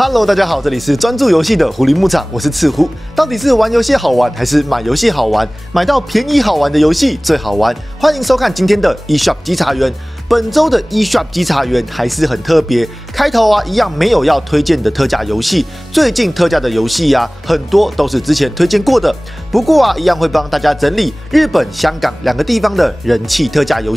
Hello，大家好，这里是专注游戏的狐狸牧场，我是赤狐。到底是玩游戏好玩，还是买游戏好玩？买到便宜好玩的游戏最好玩。欢迎收看今天的 eShop 稽查员。本周的 eShop 稽查员还是很特别，开头啊一样没有要推荐的特价游戏。最近特价的游戏呀，很多都是之前推荐过的。不过啊，一样会帮大家整理日本、香港两个地方的人气特价游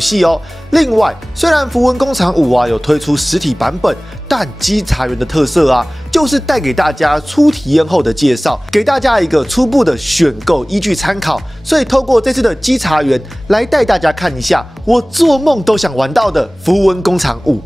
戏哦。另外，虽然符文工厂五啊有推出实体版本。但稽查员的特色啊，就是带给大家初体验后的介绍，给大家一个初步的选购依据参考。所以透过这次的稽查员来带大家看一下，我做梦都想玩到的《符文工厂五》。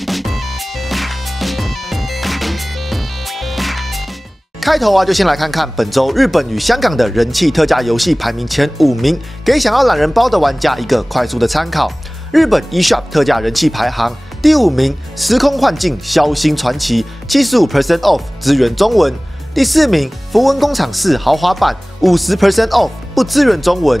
开头啊，就先来看看本周日本与香港的人气特价游戏排名前五名，给想要懒人包的玩家一个快速的参考。日本 eShop 特价人气排行。第五名，时空幻境枭星传奇，七十五 percent off，支援中文。第四名，符文工厂四豪华版，五十 percent off，不支援中文。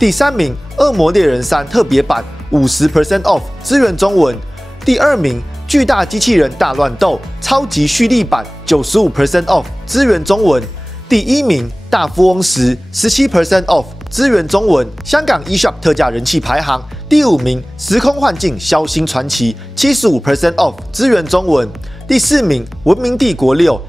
第三名，恶魔猎人三特别版，五十 percent off，支援中文。第二名，巨大机器人大乱斗超级蓄力版，九十五 percent off，支援中文。第一名，大富翁十，十七 percent off，支援中文。香港 eShop 特价人气排行。第五名，时空幻境枭星传奇，七十五 percent off，支援中文。第四名，文明帝国六，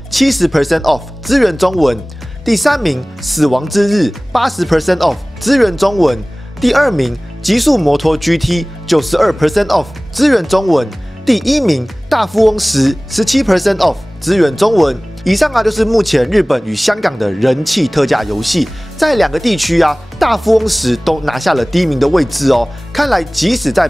七十 percent off，支援中文。第三名，死亡之日，八十 percent off，支援中文。第二名，极速摩托 GT，九十二 percent off，支援中文。第一名，大富翁十，十七 percent off，支援中文。以上啊，就是目前日本与香港的人气特价游戏，在两个地区啊，大富翁时都拿下了第一名的位置哦。看来即使在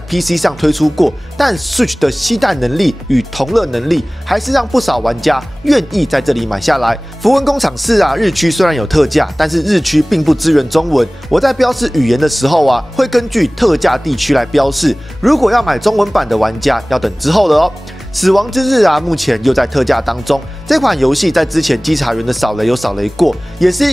PC 上推出过，但 Switch 的吸带能力与同乐能力，还是让不少玩家愿意在这里买下来。符文工厂四啊，日区虽然有特价，但是日区并不支援中文。我在标示语言的时候啊，会根据特价地区来标示。如果要买中文版的玩家，要等之后了哦。死亡之日啊，目前又在特价当中。这款游戏在之前稽查员的扫雷有扫雷过，也是一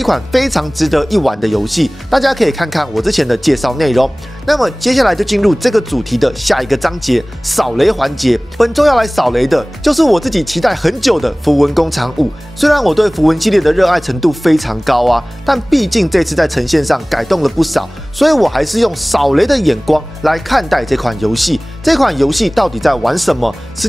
款非常值得一玩的游戏。大家可以看看我之前的介绍内容。那么接下来就进入这个主题的下一个章节——扫雷环节。本周要来扫雷的就是我自己期待很久的《符文工厂五》。虽然我对符文系列的热爱程度非常高啊，但毕竟这次在呈现上改动了不少，所以我还是用扫雷的眼光来看待这款游戏。这款游戏到底在玩什么？实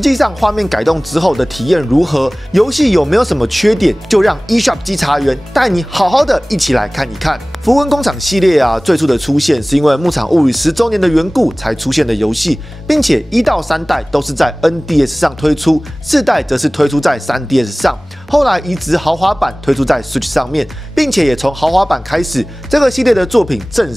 际上，画面改动之后的体验如何？游戏有没有什么缺点？就让 eShop 稽查员带你好好的一起来看一看。符文工厂系列啊，最初的出现是因为《牧场物语》十周年的缘故才出现的游戏，并且一到三代都是在 NDS 上推出，四代则是推出在 3DS 上。后来移植豪华版推出在 Switch 上面，并且也从豪华版开始，这个系列的作品正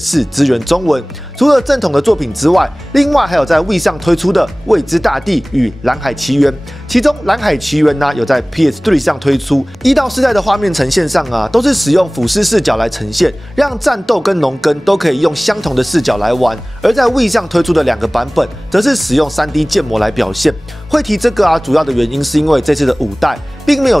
式支援中文。除了正统的作品之外，另外还有在 w 上推出的《未知大地》与《蓝海奇缘》。其中《蓝海奇缘》呢有在 PS3 上推出，一到四代的画面呈现上啊，都是使用俯视视角来呈现，让战斗跟农耕都可以用相同的视角来玩。而在 Wii 上推出的两个版本，则是使用 3D 建模来表现。会提这个啊，主要的原因是因为这次的五代。并没有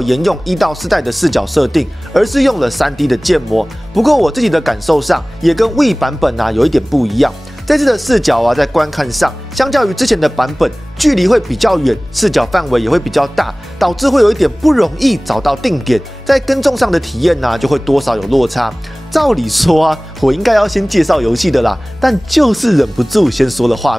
沿用一到四代的视角设定，而是用了三 D 的建模。不过我自己的感受上，也跟 Wii 版本啊有一点不一样。这次的视角啊，在观看上，相较于之前的版本，距离会比较远，视角范围也会比较大，导致会有一点不容易找到定点，在跟踪上的体验呢，就会多少有落差。照理说啊，我应该要先介绍游戏的啦，但就是忍不住先说了画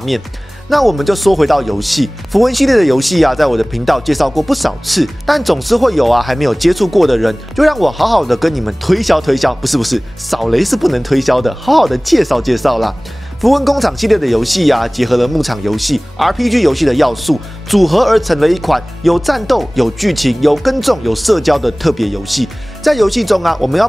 面。那我们就说回到游戏，符文系列的游戏啊，在我的频道介绍过不少次，但总是会有啊还没有接触过的人，就让我好好的跟你们推销推销，不是不是，扫雷是不能推销的，好好的介绍介绍啦。符文工厂系列的游戏啊，结合了牧场游戏、RPG 游戏的要素，组合而成了一款有战斗、有剧情、有耕种、有社交的特别游戏。在游戏中啊，我们要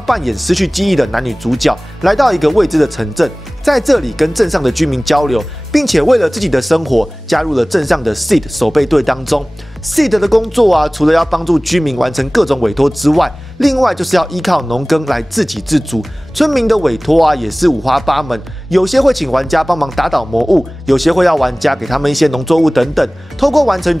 扮演失去记忆的男女主角，来到一个未知的城镇，在这里跟镇上的居民交流。并且为了自己的生活，加入了镇上的 Seed 守备队当中。Seed 的工作啊，除了要帮助居民完成各种委托之外，另外就是要依靠农耕来自给自足。村民的委托啊，也是五花八门，有些会请玩家帮忙打倒魔物，有些会要玩家给他们一些农作物等等。透过完成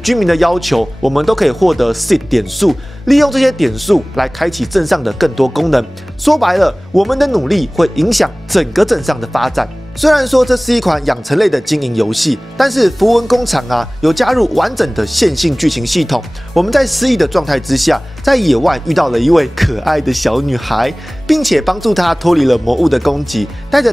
居民的要求，我们都可以获得 Seed 点数，利用这些点数来开启镇上的更多功能。说白了，我们的努力会影响整个镇上的发展。虽然说这是一款养成类的经营游戏，但是符文工厂啊有加入完整的线性剧情系统。我们在失忆的状态之下，在野外遇到了一位可爱的小女孩，并且帮助她脱离了魔物的攻击，带着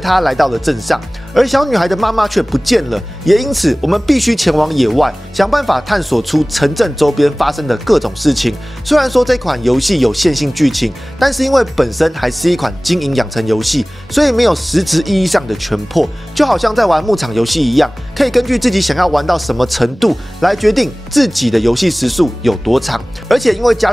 她来到了镇上。而小女孩的妈妈却不见了，也因此我们必须前往野外，想办法探索出城镇周边发生的各种事情。虽然说这款游戏有线性剧情，但是因为本身还是一款经营养成游戏，所以没有实质意义上的全破，就好像在玩牧场游戏一样，可以根据自己想要玩到什么程度来决定自己的游戏时速有多长。而且因为加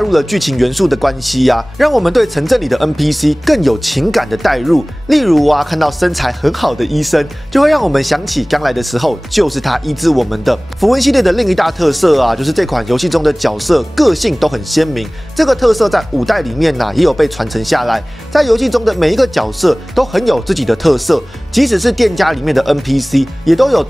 入了剧情元素的关系呀，让我们对城镇里的 NPC 更有情感的代入。例如啊，看到身材很好的医生。就会让我们想起刚来的时候就是他医治我们的。符文系列的另一大特色啊，就是这款游戏中的角色个性都很鲜明。这个特色在五代里面呢也有被传承下来，在游戏中的每一个角色都很有自己的特色，即使是店家里面的 NPC 也都有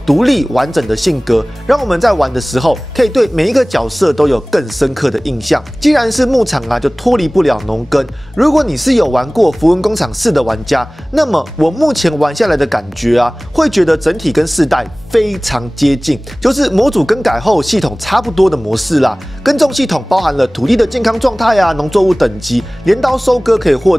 独立完整的性格，让我们在玩的时候可以对每一个角色都有更深刻的印象。既然是牧场啊，就脱离不了农耕。如果你是有玩过符文工厂四的玩家，那么我目前玩下来的感觉啊。会觉得整体跟四代非常接近，就是模组更改后系统差不多的模式啦。耕种系统包含了土地的健康状态啊、农作物等级、镰刀收割可以获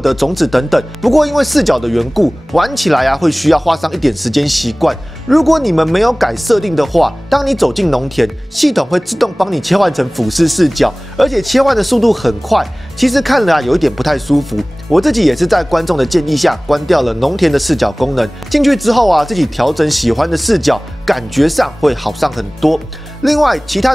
得种子等等。不过因为视角的缘故，玩起来啊会需要花上一点时间习惯。如果你们没有改设定的话，当你走进农田，系统会自动帮你切换成俯视视角，而且切换的速度很快。其实看了啊，有一点不太舒服。我自己也是在观众的建议下关掉了农田的视角功能。进去之后啊，自己调整喜欢的视角，感觉上会好上很多。另外，其他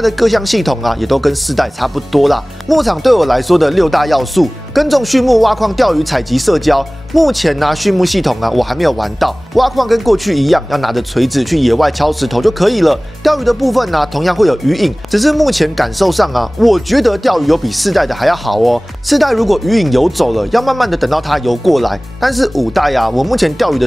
的各项系统啊，也都跟四代差不多啦。牧场对我来说的六大要素：耕种、畜牧、挖矿、钓鱼、采集、社交。目前呢，畜牧系统啊，我还没有玩到。挖矿跟过去一样，要拿着锤子去野外敲石头就可以了。钓鱼的部分呢，同样会有鱼影，只是目前感受上啊，我觉得钓鱼有比四代的还要好哦。四代如果鱼影游走了，要慢慢的等到它游过来。但是五代啊，我目前钓鱼的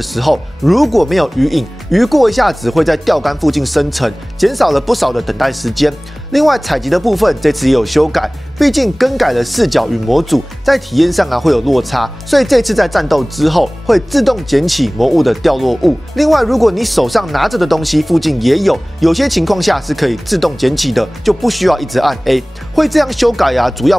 时候，如果没有鱼影，鱼过一下子会在钓竿附近生成，减少了不少的等待时间。另外，采集的部分这次也有修改，毕竟更改了视角与模组，在体验上啊会有落差，所以这次在战斗之后会自动捡起魔物的掉落物。另外，如果你手上拿着的东西附近也有，有些情况下是可以自动捡起的，就不需要一直按 A。会这样修改啊，主要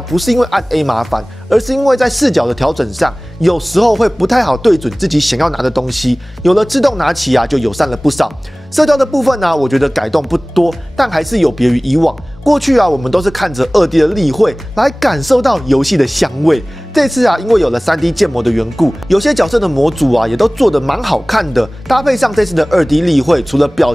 不是因为按 A 麻烦，而是因为在视角的调整上，有时候会不太好对准自己想要拿的东西。有了自动拿起啊，就友善了不少。社交的部分呢，我觉得改动不多，但还是有别于以往。过去啊，我们都是看着二 D 的例会来感受到游戏的香味。这次啊，因为有了三 D 建模的缘故，有些角色的模组啊，也都做得蛮好看的。搭配上这次的二 D 例会，除了表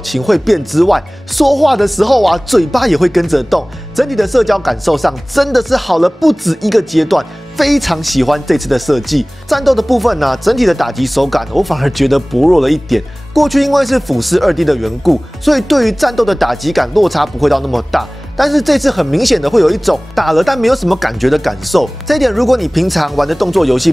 情会变之外，说话的时候啊，嘴巴也会跟着动。整体的社交感受上真的是好了不止一个阶段。非常喜欢这次的设计。战斗的部分呢，整体的打击手感，我反而觉得薄弱了一点。过去因为是俯视二 D 的缘故，所以对于战斗的打击感落差不会到那么大。但是这次很明显的会有一种打了但没有什么感觉的感受，这一点如果你平常玩的动作游戏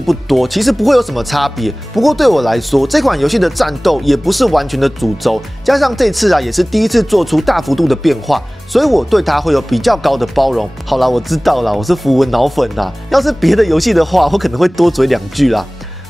不多，其实不会有什么差别。不过对我来说，这款游戏的战斗也不是完全的主轴，加上这次啊也是第一次做出大幅度的变化，所以我对它会有比较高的包容。好啦，我知道了，我是符文脑粉啦，要是别的游戏的话，我可能会多嘴两句啦。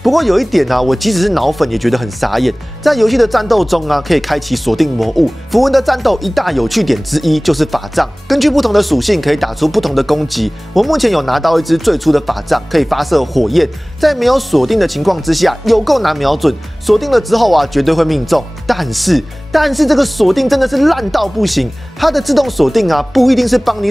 不过有一点呢，我即使是脑粉也觉得很傻眼。在游戏的战斗中啊，可以开启锁定魔物。符文的战斗一大有趣点之一就是法杖，根据不同的属性可以打出不同的攻击。我目前有拿到一支最初的法杖，可以发射火焰，在没有锁定的情况之下，有够难瞄准。锁定了之后啊，绝对会命中。但是，但是这个锁定真的是烂到不行。它的自动锁定啊，不一定是帮你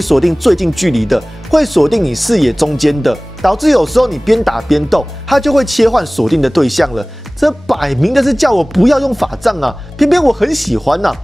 锁定最近距离的，会锁定你视野中间的。导致有时候你边打边动，它就会切换锁定的对象了。这摆明的是叫我不要用法杖啊，偏偏我很喜欢呐。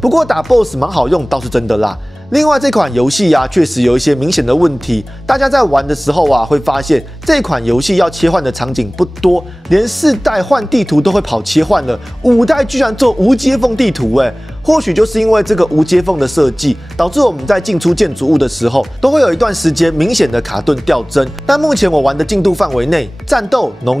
不过打 BOSS 蛮好用，倒是真的啦。另外这款游戏呀，确实有一些明显的问题。大家在玩的时候啊，会发现这款游戏要切换的场景不多，连四代换地图都会跑切换了，五代居然做无接缝地图，哎。或许就是因为这个无接缝的设计，导致我们在进出建筑物的时候，都会有一段时间明显的卡顿掉帧。但目前我玩的进度范围内，战斗、农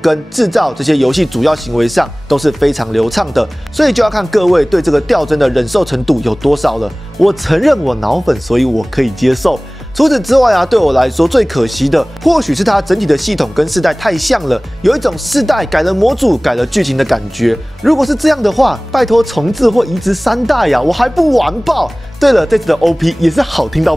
耕、制造这些游戏主要行为上都是非常流畅的，所以就要看各位对这个掉帧的忍受程度有多少了。我承认我脑粉，所以我可以接受。除此之外啊，对我来说最可惜的，或许是它整体的系统跟世代太像了，有一种世代改了模组、改了剧情的感觉。如果是这样的话，拜托重置或移植三代呀，我还不完爆。对了，这次的 OP 也是好听到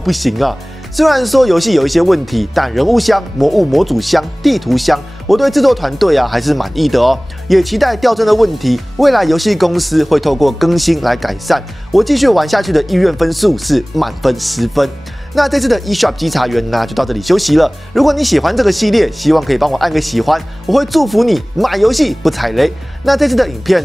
不行啊。虽然说游戏有一些问题，但人物箱、魔物模组箱、地图箱，我对制作团队啊还是满意的哦。也期待掉帧的问题，未来游戏公司会透过更新来改善。我继续玩下去的意愿分数是满分十分。那这次的 eShop 稽查员呢，就到这里休息了。如果你喜欢这个系列，希望可以帮我按个喜欢，我会祝福你买游戏不踩雷。那这次的影片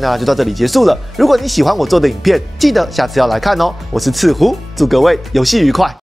呢，就到这里结束了。如果你喜欢我做的影片，记得下次要来看哦。我是赤狐，祝各位游戏愉快。